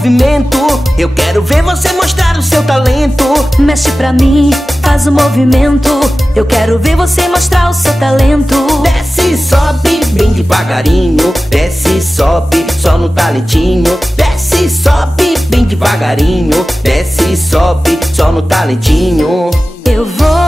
movimento. Eu quero ver você mostrar o seu talento. Mexe pra mim, faz o movimento. Eu quero ver você mostrar o seu talento. Desce, sobe, bem devagarinho. Desce, sobe, só no talentinho. Desce, sobe, bem devagarinho. Desce, sobe, só no talentinho. Eu vou,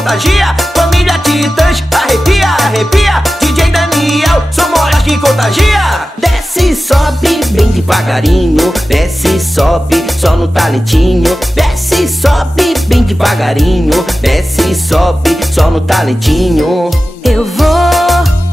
contagia. Família Titãs, arrepia, arrepia. DJ Daniel, sou moral que contagia. Desce, sobe, bem devagarinho. Desce, sobe, só no talentinho. Desce, sobe, bem devagarinho. Desce, sobe, só no talentinho. Eu vou,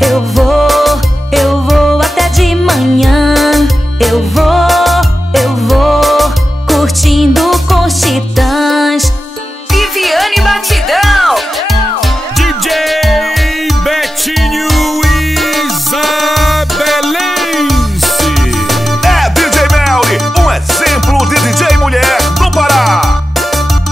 eu vou, eu vou até de manhã. Eu vou, eu vou, curtindo com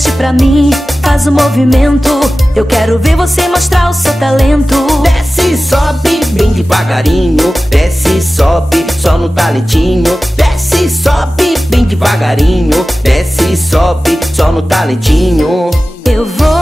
Mexe pra mim, faz o movimento. Eu quero ver você mostrar o seu talento. Desce, sobe, bem devagarinho. Desce, sobe, só no talentinho. Desce, sobe, bem devagarinho. Desce, sobe, só no talentinho. Eu vou,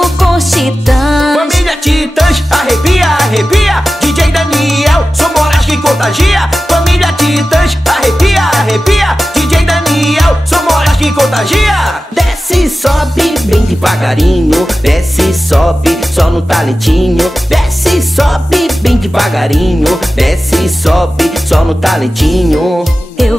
os titãs. Família Titãs, arrepia, arrepia. DJ Daniel, sou moral que contagia. Família Titãs, arrepia, arrepia. DJ Daniel, sou moral que contagia. Desce, sobe, bem devagarinho. Desce, sobe, só no talentinho. Desce, sobe, bem devagarinho. Desce, sobe, só no talentinho. Eu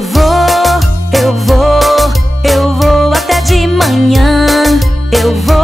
vou, eu vou, eu vou até de manhã. Eu vou,